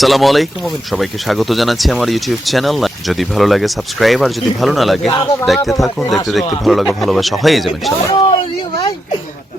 আসসালামু আলাইকুম আমি সবাইকে স্বাগত জানাচ্ছি আমার ইউটিউব চ্যানেল। যদি ভালো লাগে সাবস্ক্রাইব আর যদি ভালো না লাগে দেখতে থাকুন দেখতে দেখতে ভালো লাগে ভালোবাসা হয়ে যাবে ইনশাল্লাহ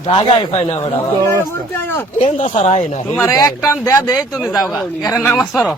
জায়গায় পাই না বড় কেন দা সারাই না? তোমার এক টান দেয়া দে তুমি যাও গা। এর নামাজ পড়ো।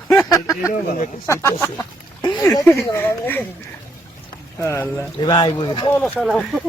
এ ভাই বুঝ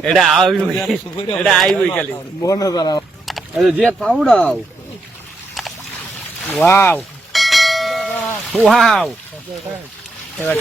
এটা আইবই এটা আইবই খালি। যে পাউডাও ওয়াও। ওয়াও এবার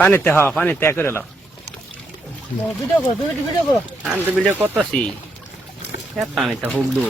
পানিতে হ পানিতে করে লাও। ভিডিও কর তুমি ভিডিও কর আমি তো ভিডিও করতেছি। এত আমি তো হুক দু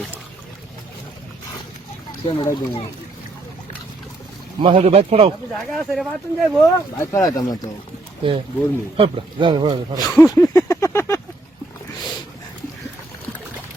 মাথাটা বাইক ফড়াও জায়গা আছে রে বাতুন যাইবো বাইক ফড়াইতাম না তো ফড়া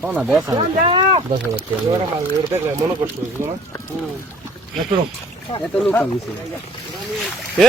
ফড়া বেসা দশ হাজার মনে করছ না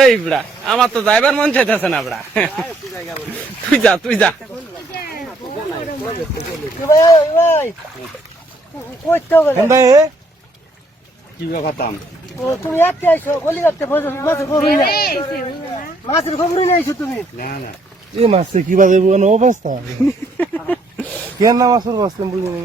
এই বড়া আমার তো যাইবার মন চাইতেছে না বড়া তুই যা তুই যা। কি তুমি? আইছো গলি মাছের খবর নাই। মাছের খবর নাই আইছো তুমি। না না। এই মাছে কি বাজে বনো অবস্থা? কেন না মাছের বসলাম বুঝি নি?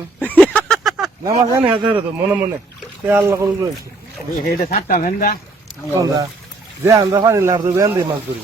না মাছ জানি হাজার তো মনে মনে। সে আল্লাহ রয়েছে ছাড়তাম হেন্দা যে আন্দা পানি লার দেবে আন্দে মাছ ধরি।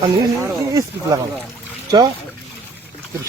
পানি স্পিড লাগাম চ।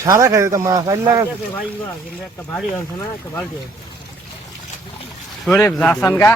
সারা খাই তা মাছ আইল লাগা। একটা ভারী আনছে না একটা বালতি শরীফ গা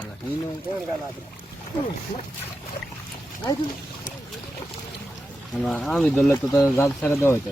আমি ধরলে তো জাল ছেড়ে দেওয়া হইতে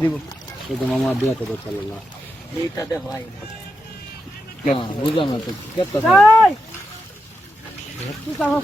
দিব। কিন্তু মামা বিয়া তো চল না। এইটা দে ভাই বুঝলাম না তো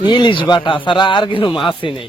ইলিশ বাটা সারা আর কিছু মাছই নেই।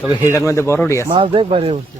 তবে হেডার মধ্যে বড়ডি আছে। মাছ দেখ বাইরে উঠছে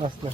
মাছ না।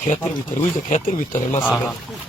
ক্ষেতের ভিতরে ওই যে ক্ষেতের ভিতরে মাছ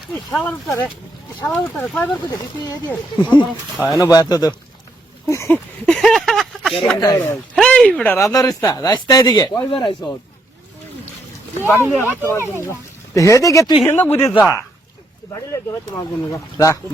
এই শালার উত্তরে শালার উত্তরে কয়বার কইতে তুই এদিকে হয় না বয়াত তো হেই বড়া রান্নার রাস্তা রাস্তা এদিকে কয়বার আইছ? বাড়ি হাত তো হেদিকে তুই হেন্দা বুঝে যা।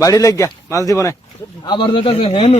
বাড়ি লেগ গা মাছ দিব না। আবার হেন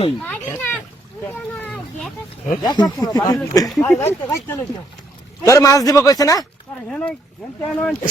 তোর মাছ দিব কইছে না? হেনে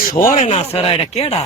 সরে না সারা এটা কেডা?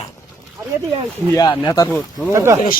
ইয়া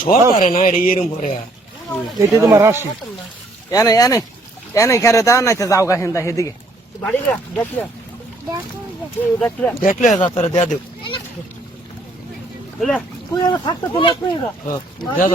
সরতারে না এটা এরম করে। এটা তোমার রাশি। এনে এনে এনে খেরে তো যাও গা হেন্দা হেদিকে। বাড়ি গা দেখলে দেখলে তোরে দেয়া দেব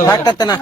আর গা না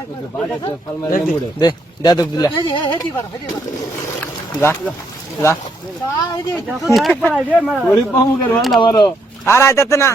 দেব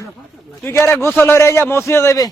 তুই কে রে গোসল হয়ে যা মসিয়ে যাবে